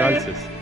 calces.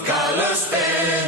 Colors color.